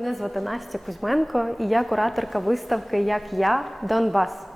Мене звати Настя Кузьменко, і я кураторка виставки Як я Донбас.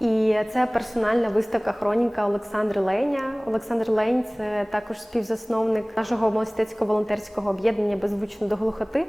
І це персональна виставка хроніка Олександра Леня. Олександр Лень це також співзасновник нашого мистецько-волонтерського об'єднання Беззвучно до глухоти.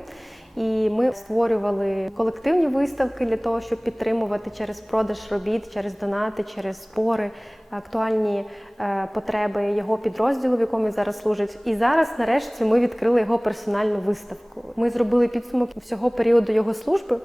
І ми створювали колективні виставки для того, щоб підтримувати через продаж робіт, через донати, через збори актуальні е, потреби його підрозділу, в якому він зараз служить. І зараз, нарешті, ми відкрили його персональну виставку. Ми зробили підсумок всього періоду його служби,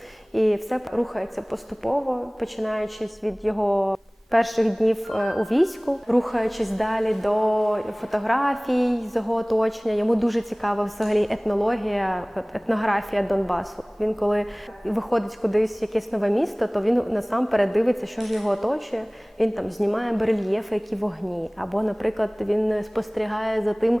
і все рухається поступово, починаючись від його перших днів е, у війську, рухаючись далі до фотографій з його оточення. Йому дуже цікава взагалі етнологія, етнографія Донбасу. Він коли виходить кудись в якесь нове місто, то він насамперед дивиться, що ж його оточує. Він там знімає барельєфи, які вогні, або, наприклад, він спостерігає за тим,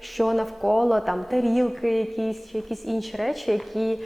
що навколо там тарілки, якісь якісь інші речі, які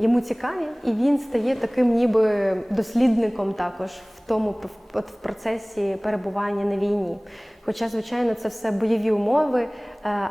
йому цікаві, і він стає таким, ніби дослідником також в тому в процесі перебування на війні. Хоча, звичайно, це все бойові умови, е,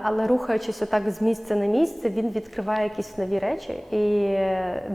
але рухаючись отак з місця на місце, він відкриває якісь нові речі. І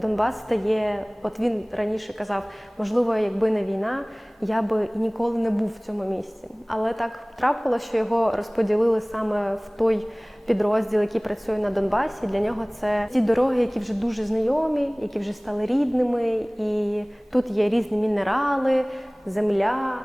Донбас стає, от він раніше казав, можливо, якби не війна, я би ніколи не був в цьому місці. Але так трапилося, що його розподілили саме в той підрозділ, який працює на Донбасі. Для нього це ті дороги, які вже дуже знайомі, які вже стали рідними. І тут є різні мінерали, земля.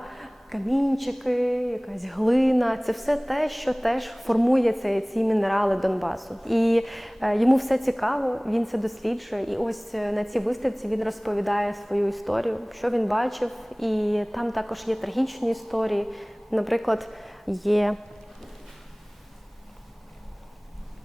Камінчики, якась глина це все те, що теж формує це, ці мінерали Донбасу. І е, йому все цікаво, він це досліджує. І ось е, на цій виставці він розповідає свою історію, що він бачив. І там також є трагічні історії. Наприклад, є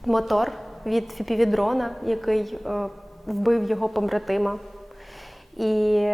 мотор від фіпівідрона, який е, вбив його побратима. І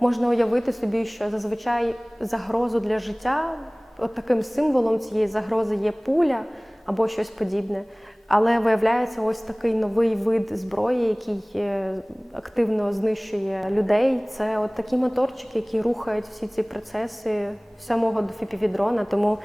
можна уявити собі, що зазвичай загрозу для життя, от таким символом цієї загрози є пуля або щось подібне. Але виявляється ось такий новий вид зброї, який е, активно знищує людей. Це от такі моторчики, які рухають всі ці процеси самого до фіпівідрона. Тому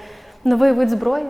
новий вид зброї.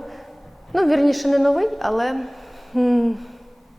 Ну, вірніше, не новий, але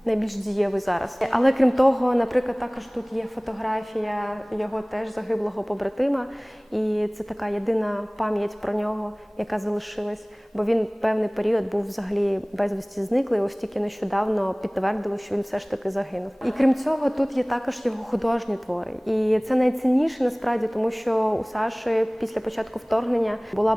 найбільш дієвий зараз. Але крім того, наприклад, також тут є фотографія його теж загиблого побратима, і це така єдина пам'ять про нього, яка залишилась. Бо він певний період був взагалі безвісті зниклий. Ось тільки нещодавно підтвердили, що він все ж таки загинув. І крім цього, тут є також його художні твори. І це найцінніше насправді, тому що у Саші після початку вторгнення була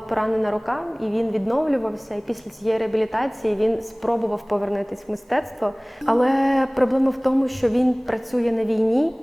поранена рука, і він відновлювався. І після цієї реабілітації він спробував повернутися в мистецтво. Але проблема в тому, що він працює на війні.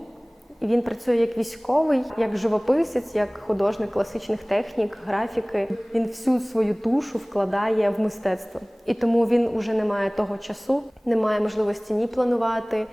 І він працює як військовий, як живописець, як художник класичних технік, графіки. Він всю свою душу вкладає в мистецтво. І тому він уже не має того часу, не має можливості ні планувати,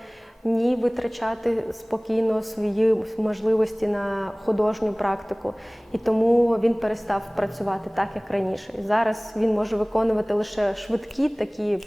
ні витрачати спокійно свої можливості на художню практику. І тому він перестав працювати так, як раніше. І зараз він може виконувати лише швидкі такі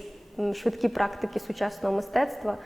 швидкі практики сучасного мистецтва,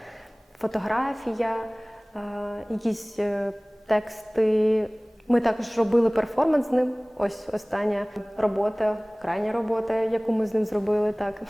фотографія. Якісь е, тексти. Ми також робили перформанс з ним. Ось остання робота, крайня робота, яку ми з ним зробили. Так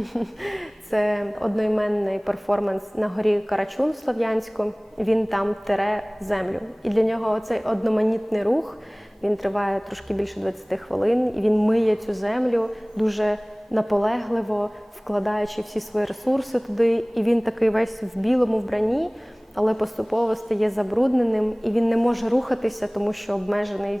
це одноіменний перформанс на горі Карачун в Слов'янську. Він там тере землю. І для нього цей одноманітний рух він триває трошки більше 20 хвилин. І він миє цю землю дуже наполегливо, вкладаючи всі свої ресурси туди. І він такий весь в білому вбранні але поступово стає забрудненим і він не може рухатися, тому що обмежений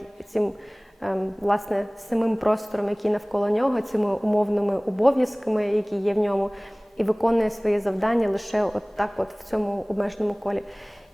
цим ем, власне самим простором, який навколо нього, цими умовними обов'язками, які є в ньому, і виконує свої завдання лише от так, от в цьому обмеженому колі.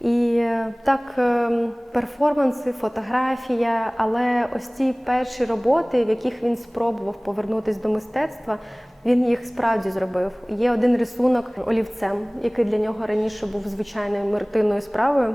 І е, так, ем, перформанси, фотографія, але ось ці перші роботи, в яких він спробував повернутися до мистецтва, він їх справді зробив. Є один рисунок олівцем, який для нього раніше був звичайною миртинною справою.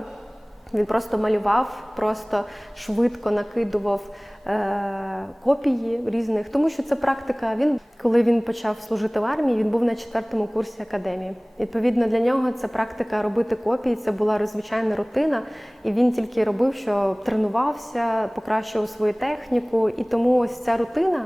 Він просто малював, просто швидко накидував е, копії різних, тому що це практика. Він, коли він почав служити в армії, він був на четвертому курсі академії. Відповідно, для нього це практика робити копії. Це була звичайна рутина, і він тільки робив, що тренувався, покращував свою техніку. І тому ось ця рутина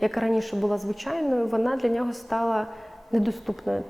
яка раніше була звичайною, вона для нього стала недоступною.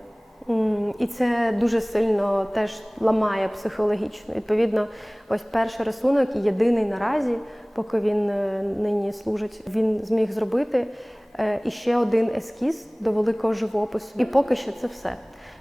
І це дуже сильно теж ламає психологічно. Відповідно, ось перший рисунок, єдиний наразі, поки він е, нині служить, він зміг зробити е, і ще один ескіз до великого живопису. І поки що це все.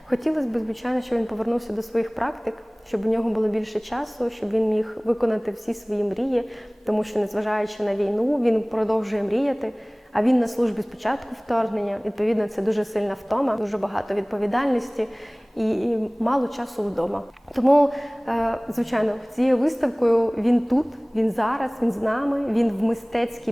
Хотілося б, звичайно, щоб він повернувся до своїх практик, щоб у нього було більше часу, щоб він міг виконати всі свої мрії, тому що, незважаючи на війну, він продовжує мріяти. А він на службі з початку вторгнення. Відповідно, це дуже сильна втома, дуже багато відповідальності і, і мало часу вдома. Тому, е, звичайно, цією виставкою він тут, він зараз, він з нами, він в мистецькій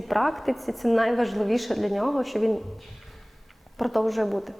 практиці. Це найважливіше для нього, що він продовжує бути.